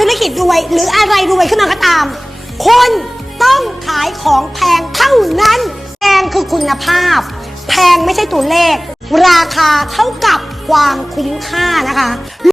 ธุรกิจรวย หรืออะไรรวยขึ้นมาก็ตาม คนต้องขายของแพงเท่านั้น แพงคือคุณภาพ แพงไม่ใช่ตัวเลข ราคาเท่ากับความคุ้มค่านะคะ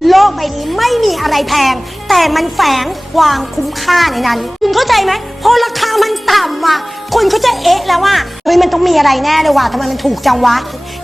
โลกใบนี้ไม่มีอะไรแพง แต่มันแฝงความคุ้มค่าในนั้น คุณเข้าใจไหมพอราคามันต่ำอะคนเขาจะเอ๊ะแล้วว่าเฮ้ยมันต้องมีอะไรแน่เลยว่ะทำไมมันถูกจังวะ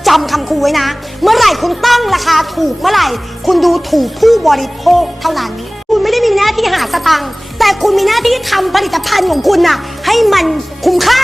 จำคำครูไว้นะ เมื่อไหร่คุณตั้งราคาถูกเมื่อไหร่ คุณดูถูกผู้บริโภคเท่านั้น ไม่ได้มีหน้าที่หาสตังค์แต่คุณมีหน้าที่ทำผลิตภัณฑ์ของคุณน่ะ ให้มันคุ้มค่า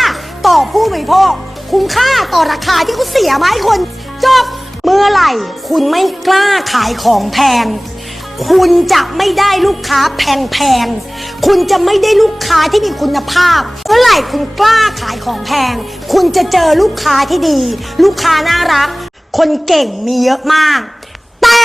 ต่อผู้บริโภค คุ้มค่าต่อราคาที่เขาเสียมาให้คนจบเมื่อไหร่ คุณไม่กล้าขายของแพง คุณจะไม่ได้ลูกค้าแพงๆคุณจะไม่ได้ลูกค้าที่มีคุณภาพเมื่อไหร่คุณกล้าขายของแพง คุณจะเจอลูกค้าที่ดี ลูกค้าน่ารัก คนเก่งมีเยอะมาก แต่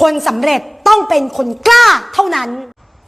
คนสำเร็จ ต้องเป็นคนกล้าเท่านั้น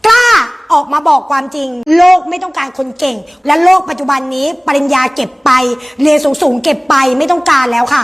กล้าออกมาบอกความจริง โลกไม่ต้องการคนเก่ง และโลกปัจจุบันนี้ปริญญาเก็บไปเรียนสูงๆเก็บไปไม่ต้องการแล้วค่ะ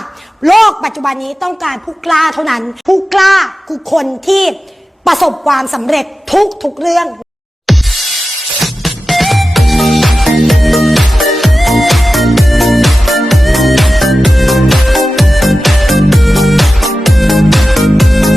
โลกปัจจุบันนี้ต้องการผู้กล้าเท่านั้น ผู้กล้าคือคนที่ประสบความสำเร็จทุกทุกๆเรื่อง